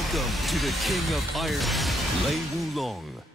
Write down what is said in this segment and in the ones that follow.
Welcome to the King of Iron, Lei Wulong.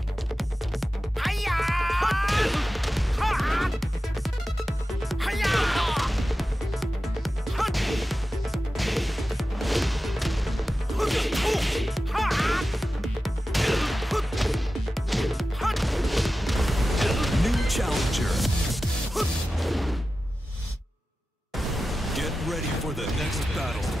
Battle. Battle.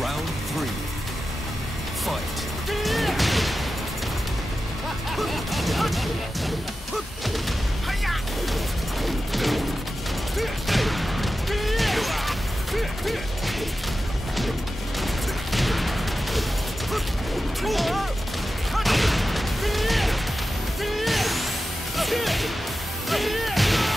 Round three. Fight.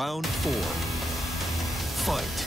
Round four. Fight.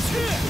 KO.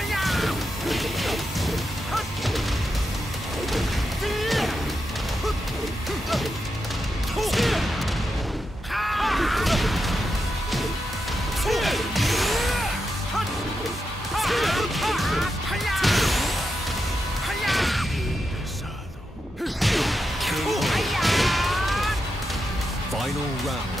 Final round.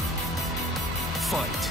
Fight.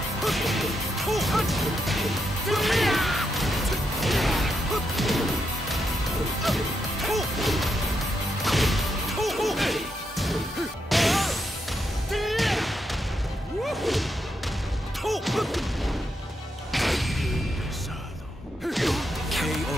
KO.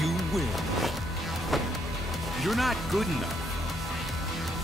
You win. You're not good enough.